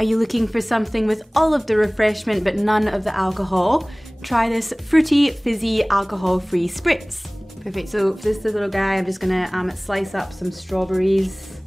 Are you looking for something with all of the refreshment but none of the alcohol? Try this fruity, fizzy, alcohol-free spritz. Perfect, so for this little guy, I'm just gonna um, slice up some strawberries.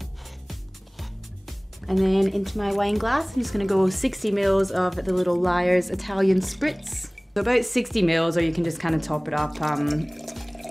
And then into my wine glass, I'm just gonna go 60 mils of the Little Lyre's Italian Spritz. So about 60 mils, or you can just kind of top it up, um,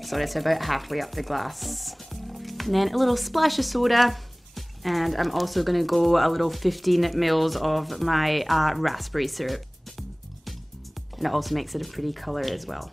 sorry, so about halfway up the glass. And then a little splash of soda, and I'm also gonna go a little 15 mils of my uh, raspberry syrup. And it also makes it a pretty color as well.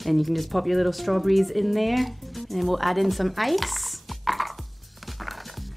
Then you can just pop your little strawberries in there, and then we'll add in some ice.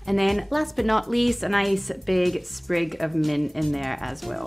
And then last but not least, a nice big sprig of mint in there as well.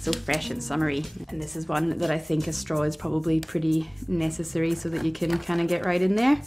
So fresh and summery. And this is one that I think a straw is probably pretty necessary so that you can kind of get right in there.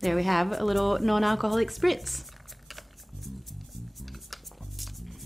There we have a little non-alcoholic spritz.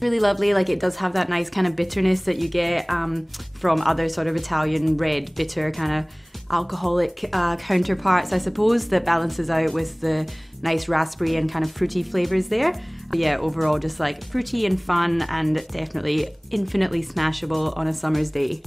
Really lovely, like it does have that nice kind of bitterness that you get um, from other sort of Italian red bitter kind of alcoholic uh, counterparts, I suppose, that balances out with the nice raspberry and kind of fruity flavors there. But yeah, overall, just like fruity and fun, and definitely infinitely smashable on a summer's day.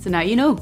So now you know.